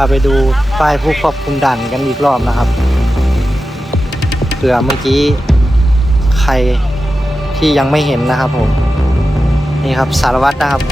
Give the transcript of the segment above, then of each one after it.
าไปดูป้ายผู้ควบคุมด่านกันอีกรอบนะครับเผื่อเมื่อกี้ใครที่ยังไม่เห็นนะครับผมนี่ครับสารวัตรนะครับ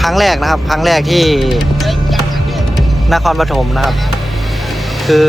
ครั้งแรกนะครับ ครั้งแรกที่นครปฐมนะครับ คือ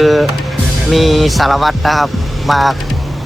มีสารวัตรนะครับ มา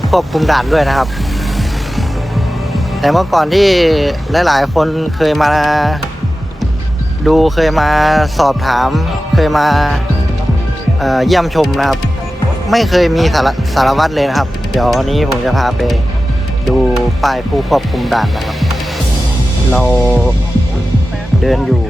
ควบคุมด่านด้วยนะครับ แต่เมื่อก่อนที่หลาย ๆ คนเคยมา ดูเคยมาสอบถาม เคยมาเยี่ยมชมนะครับ ไม่เคยมีสารสารวัตรเลยนะครับ เดี๋ยววันนี้ผมจะพาไปดูป้ายผู้ควบคุมด่านนะครับ เราเดินอยู่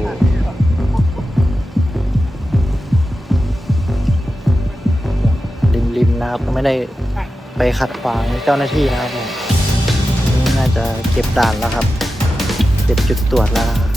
ริมๆนะครับไม่ได้ไปขัดขวางเจ้าหน้าที่นะครับผมนี่น่าจะเก็บด่านแล้วครับ เก็บจุดตรวจแล้วครับ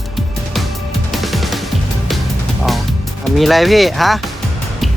ออมีอะไรพี่ ฮะ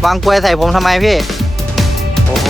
วางกลวยใส่ผมทำไมพี่ โอ้โห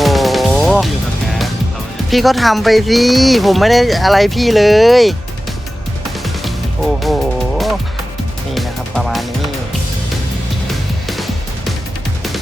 อยู่ทำงานเราจะพี่ก็ทำไปสิ ผมไม่ได้อะไรพี่เลย โอ้โห นี่นะครับประมาณนี้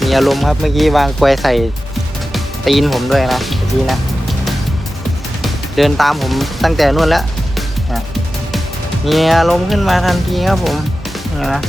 มีอารมณ์ครับเมื่อกี้วางกลวยใส่ตีนผมด้วยนะเมื่อกี้นะ เดินตามผมตั้งแต่นู่นแล้วนะมีอารมณ์ขึ้นมาทันทีครับผมนี่นะ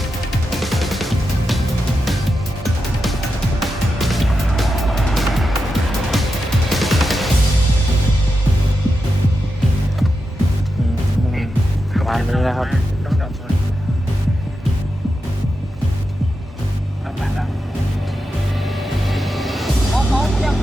มาณนี้นะครับ ต้องดับเพลิงเอาไปละเอาเอาเร็ว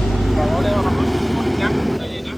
เอาเร็วครับยังใจเย็นนะ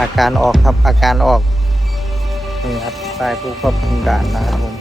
อาการออกครับอาการออกนี่ครับป้ายผู้ควบคุมด่านนะครับผม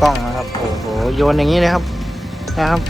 กล้องนะครับ โอ้โห โยนอย่างนี้เลยครับ นะครับ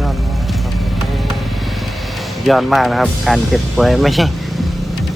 ยอดมากครับยอดมากนะครับ การเก็บป่วยไม่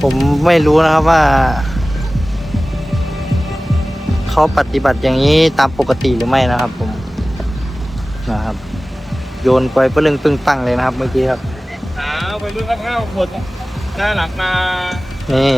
ผมไม่รู้นะครับว่าเขาปฏิบัติอย่างนี้ตามปกติหรือไม่นะครับ ผมนะครับ โยนไปปะลึงปึ้งปังเลยนะครับ เมื่อกี้ครับอ้าวไปรุ่นครับห้าขวดหน้าหลักมา นี่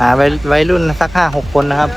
หาวัยวัยรุ่นสักห้าหกคนนะครับ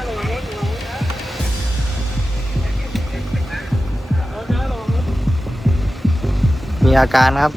มีอาการครับ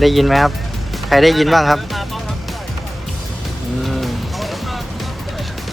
ได้ยินไหมครับ ใครได้ยินบ้างครับ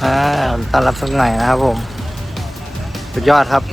อ่าต้อนรับสักหน่อยนะครับผม สุดยอดครับ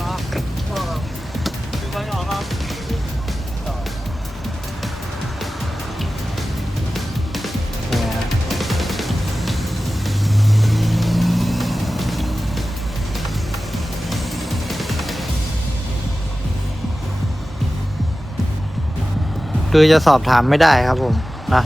คือจะสอบถามไม่ได้ครับผม นะ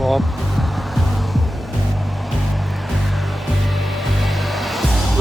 บอบ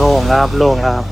โล่งครับโล่งครับ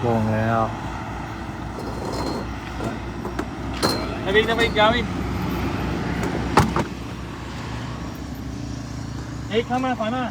โล่งแล้วไอ้บิ๊กจะไปอีกยาวอีกเอ้ยข้ามาขวายมา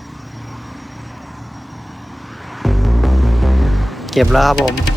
เก็บแล้วครับผม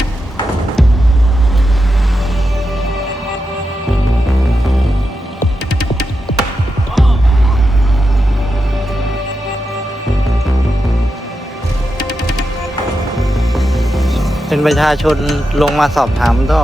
ป็นประชาชนลงมาสอบถามก็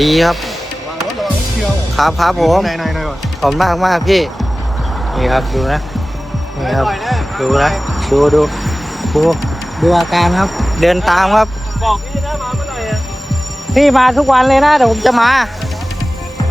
ดีครับ วางรถระวังรถเชียวครับครับผมไหนไหนไหนก่อนขอบคุณมากมากพี่ นี่ครับดูนะนี่ครับ ดูนะดูดูดูดูอาการครับ เดินตามครับ บอกพี่นะมาเมื่อไหร่อะพี่มาทุกวันเลยนะเดี๋ยวผมจะมา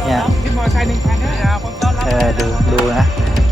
เนี่ยพี่มอไซค์หนึ่งคันนะคนต้อนรับเออดูดูนะ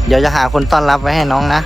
เดี๋ยวจะหาคนต้อนรับไว้ให้น้องนะ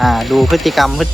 อ่า ดูพฤติกรรมพฤติ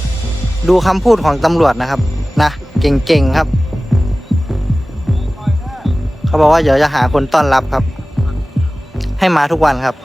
ดูคำพูดของตำรวจนะครับ นะ เก่งๆครับ เขาบอกว่าเดี๋ยวจะหาคนต้อนรับครับ ให้มาทุกวันครับ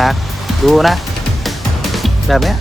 นะดูนะ แบบนี้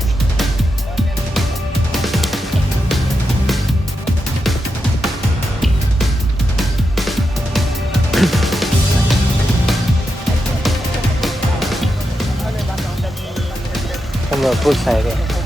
ตำรวจพูดใส่เลย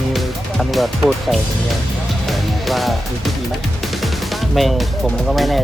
มีตำรวจพูดใส่ผมเลยว่ามีที่ดีไหมไม่ผมก็ไม่แน่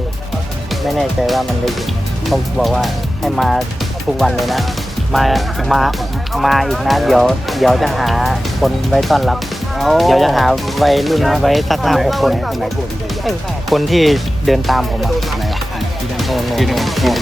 ไม่แน่ใจว่ามันได้ยินไหมเขาบอกว่าให้มาทุกวันเลยนะ มามามาอีกนะ เดี๋ยว เดี๋ยวจะหาคนไว้ต้อนรับ เดี๋ยวจะหาวัยรุ่นไว้สักห้าหกคนไหนพูดคนที่เดินตามผมอะไหนอะที่ดังโน่นโน่นที่หนึ่งโน่น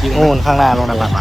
ที่หนึ่งนู่นข้างหน้าโรงเรียน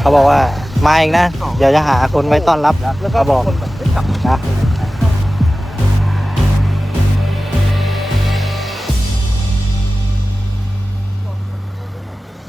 เขาบอกว่า มาอีกนะเดี๋ยวจะหาคนไว้ต้อนรับเขาบอกนะ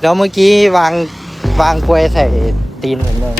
แล้วเมื่อกี้วางวางกล้วยใส่ตีนผมเลย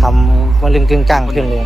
ทำมาลึงกึงกังขึ้นเลย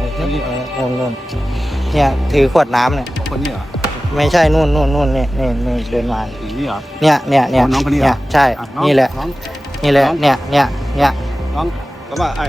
เออนู่นนู่นเนี่ยถือขวดน้ำเนี่ยคนนี้เหรอไม่ใช่นู่นนู่นนู่นนี่นี่นี่เดินมาอย่างนี้เหรอเนี่ยเนี่ยเนี่ยอ๋อน้องคนนี้เหรอเนี่ยใช่อะองนี่แหละน้องนี่แหละน้องเนี่ยเนี่ยเนี่ยน้อง ก็ว่าไอ้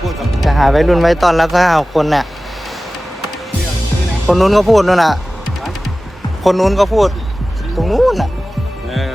พูดกับจะหาไว้รุ่นไว้ตอนรับสักห้าคนเนี่ยคนนู้นก็พูดนู่นน่ะ คนนู้นก็พูด ตรงนู้นน่ะ เออ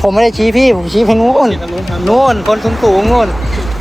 ผมไม่ได้ชี้พี่ ผมชี้ไปนู้นที่ทางนู้นทางนู้นคนสูงสูงๆนู้น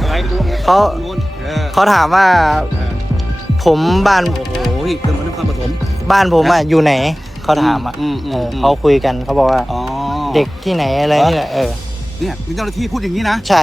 อะไรดูไงเขา นู้นเออเขาถามว่าเออผมบ้านโอ้โหเกิดมาด้วยความผสม บ้านผมอะอยู่ไหน เขาถามอะอืมอืมเอออืมเขาคุยกันเขาบอกว่า อ๋อเด็กที่ไหนอะไรนี่แหละเออ เนี่ยมีเจ้าหน้าที่พูดอย่างนี้นะ ใช่